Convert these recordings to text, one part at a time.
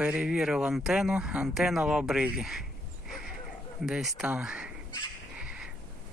Перевірив антенну, антенна в обриві. Десь там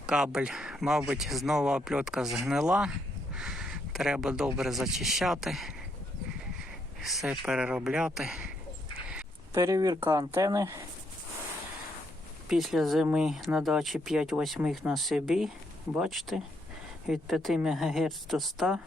кабель, мабуть, знову опльотка згнила. Треба добре зачищати, все переробляти. Перевірка антени. Після зими на дачі 5-8 на собі. Бачите, від 5 МГц до 100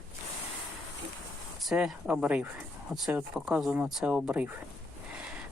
це обрив. Оце от показано, це обрив.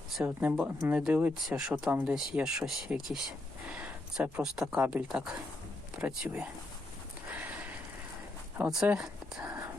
Це от не, не дивитися, що там десь є щось якісь. Це просто кабель так працює. Оце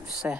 все.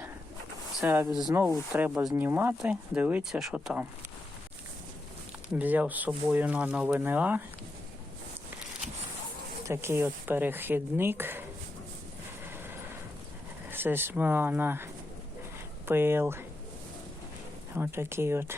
Це знову треба знімати, дивитися, що там. Взяв з собою на ВНА. Такий от перехідник. Це СМА на ПЛ. Отакий от.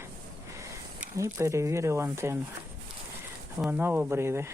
І перевірив антенну. Вона в обриві.